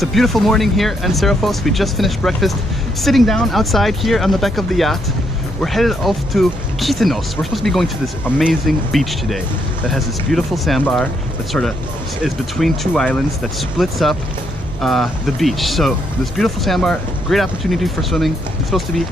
It's a beautiful morning here in Serifos. We just finished breakfast, sitting down outside here on the back of the yacht. We're headed off to Kythnos. We're supposed to be going to this amazing beach today that has this beautiful sandbar that sort of is between two islands that splits up uh, the beach. So this beautiful sandbar, great opportunity for swimming. It's supposed to be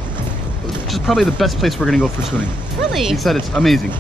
just probably the best place we're gonna go for swimming. Really? He said it's amazing.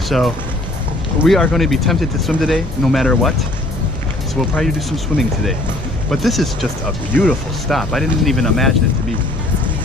So we are going to be tempted to swim today no matter what. So we'll probably do some swimming today. But this is just a beautiful stop. I didn't even imagine it to be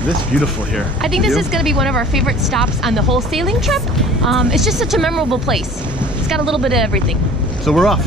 this beautiful here. I think this You? is going to be one of our favorite stops on the whole sailing trip. Um, it's just such a memorable place. It's got a little bit of everything. So we're off.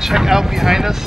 Check out behind us.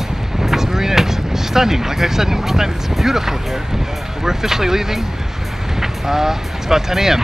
This marina is stunning. Like I said numerous times, it's beautiful here. We're officially leaving. Uh, it's about 10 a.m.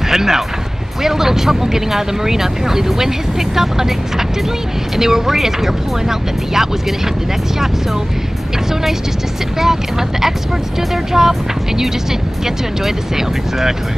Heading out. We had a little trouble getting out of the marina. Apparently the wind has picked up unexpectedly and they were worried as we were pulling out that the yacht was going to hit the next yacht. So it's so nice just to sit back and let the experts do their job and you just get to enjoy the sail. Exactly.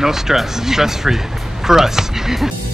No stress. Stress free. For us.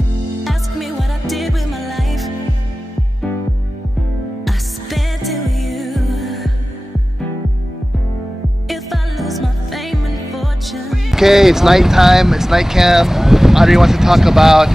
Okay, it's nighttime. It's night camp. Audrey wants to talk about.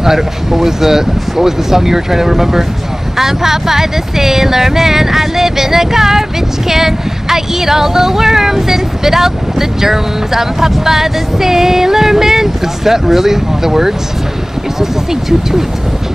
I don't, what was the what was the song you were trying to remember? I'm Popeye the Sailor Man. I live in a garbage can. I eat all the worms and spit out the germs. I'm Popeye the Sailor Man. Is that really the words? You're supposed to sing toot toot.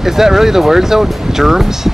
Is that really the words though? Germs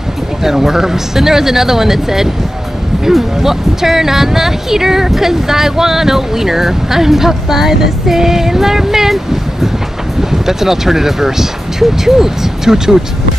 and worms. Then there was another one that said, "Wa- Turn on the heater, cause I want a wiener. I'm Popeye the Sailor Man. That's an alternative verse. Toot toot. Toot toot.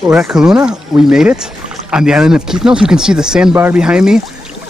We're at Kolona. We made it on the island of Kythnos. You can see the sandbar behind me.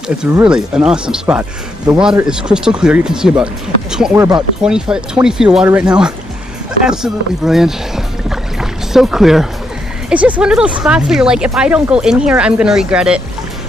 It's really an awesome spot. The water is crystal clear. You can see about we're about 25, 20 feet of water right now. Absolutely brilliant. So clear. It's just one of those spots where you're like, if I don't go in here, I'm gonna regret it.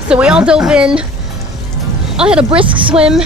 So we all dove in. I had a brisk swim.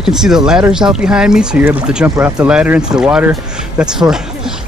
You can see the ladders out behind me, so you're able to jump right off the ladder into the water. That's for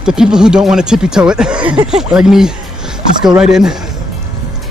the people who don't want to tippy toe it, like me. Just go right in.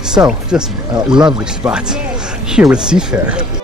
So, just a lovely spot here with Seafarer.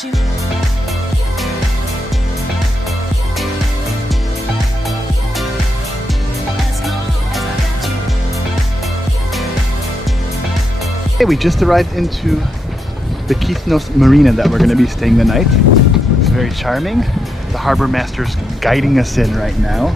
Hey, we just arrived into the Kythnos Marina that we're going to be staying the night. It's very charming. The harbor master's guiding us in right now.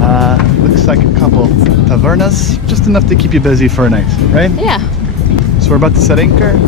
Uh, looks like a couple tavernas, just enough to keep you busy for a night, right? Yeah, So we're about to set anchor.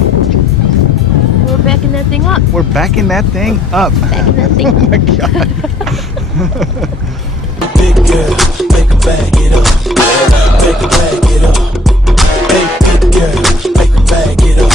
We're backing that thing up. We're backing that thing up. Backing that thing Oh my god. Big girl, make her bag it up. Make her bag it up. Hey, big girl, make her bag it up.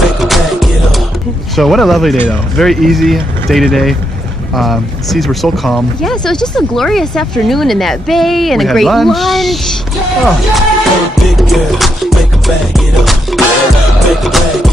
Make her bag it up. So what a lovely day though. Very easy day to day. Um, seas were so calm. Yeah, so it was just a glorious afternoon in that bay and We a had great lunch. lunch. Hey,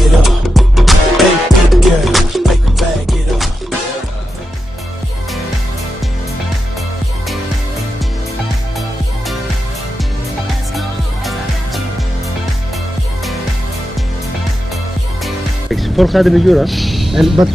got you. It's 400 euro, and but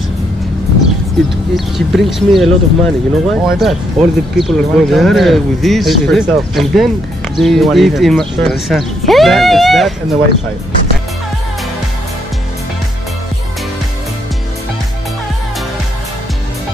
it, it he brings me a lot of money. You know why? Oh, I bet. All the people are going there there? uh, with this, Taste it for and then they You eat eat in my. Sure. Son. That is that and the white fight.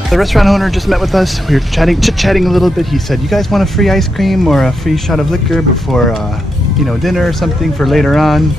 The restaurant owner just met with us. We were chatting, chit-chatting a little bit. He said, "You guys want a free ice cream or a free shot of liquor before, uh, you know, dinner or something for later on?"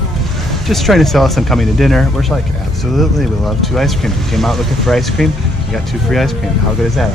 Just trying to sell us on coming to dinner. We're like, "Absolutely, we love two ice creams. We came out looking for ice cream. We got two free ice cream. How good is that?"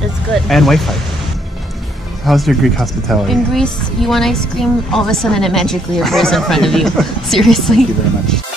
It's good. And Wi-Fi. How's your Greek hospitality? In Greece, you want ice cream, all of a sudden it magically appears in front of you. Seriously. Thank you very much.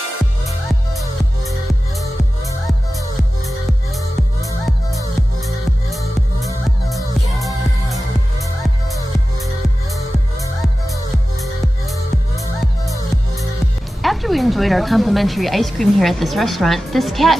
Enjoyed our complimentary ice cream here at this restaurant, this cat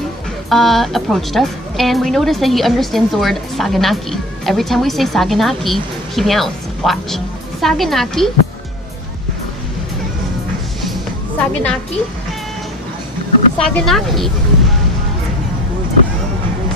uh, approached us and we noticed that he understands the word saganaki. Every time we say saganaki, he meows. Watch. Saganaki. Saganaki. Saganaki.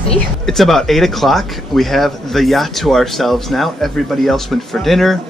See? It's about 8 o'clock. We have the yacht to ourselves now. Everybody else went for dinner.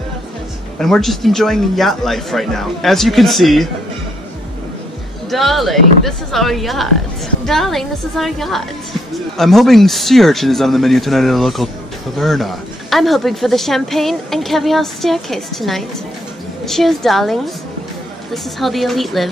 And we're just enjoying yacht life right now. As you can see, Darling, this is our yacht. Darling, this is our yacht. I'm hoping sea urchin is on the menu tonight at a local taverna. I'm hoping for the champagne and caviar staircase tonight. Cheers, darlings. This is how the elite live.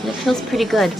And it feels pretty good.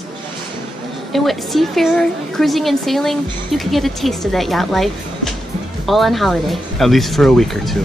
And with seafarer, cruising and sailing, you could get a taste of that yacht life. All on holiday. At least for a week or two.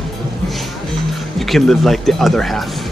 You can live like the other half.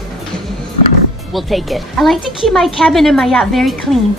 We'll take it. I like to keep my cabin and my yacht very clean.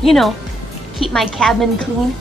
You know, keep my cabin clean.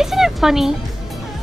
Isn't it funny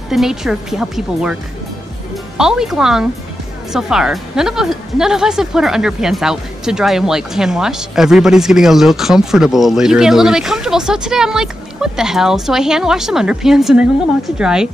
the nature of how people work? All week long, so far, none of us none of us have put our underpants out to dry and like hand wash. Everybody's getting a little comfortable later You get a little week. bit comfortable. So today I'm like, what the hell? So I hand washed some underpants and I hung them out to dry.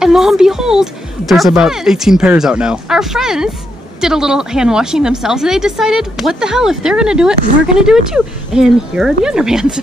And lo and behold, There's our about friends- 18 pairs out now. our friends did a little hand washing themselves and they decided, what the hell, if they're gonna do it, we're gonna do it too. And here are the underpants.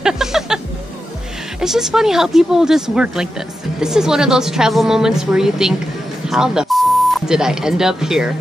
it's just funny how people just work like this. This is one of those travel moments where you think, how the f- did I end up here?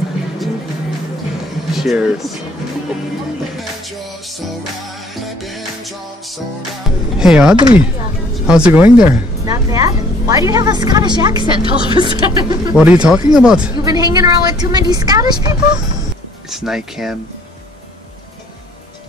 Cheers. You're so right. Clap your hands, you're so right. Hey Audrey, how's it going there? Not bad. Why do you have a Scottish accent all of a sudden? What are you talking about? You've been hanging around with too many Scottish people? It's night cam.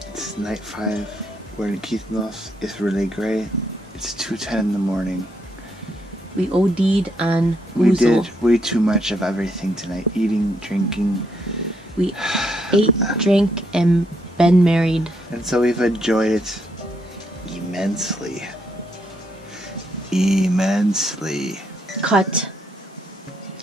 It's night five. We're in Kythnos. It's really great. It's 2.10 in the morning. We OD'd on We ouzo. did way too much of everything tonight. Eating, drinking. We ate, drank, and been married. And so we've enjoyed it immensely. Immensely. Cut.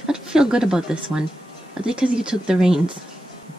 I don't feel good about this one. I think because you took the reins.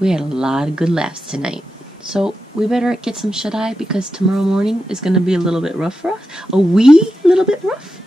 We had a lot of good laughs tonight. So we better get some shut eye because tomorrow morning is going to be a little bit rough for us. A wee little bit rough.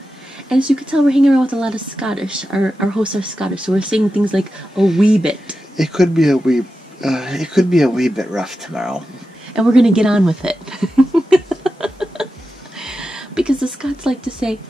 And as you can tell, we're hanging around with a lot of Scottish. Our, our hosts are Scottish, so we're saying things like a wee bit. It could be a wee. Uh, it could be a wee bit rough tomorrow. And we're going to get on with it. because the Scots like to say,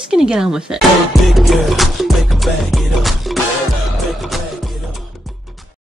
just to get on with it.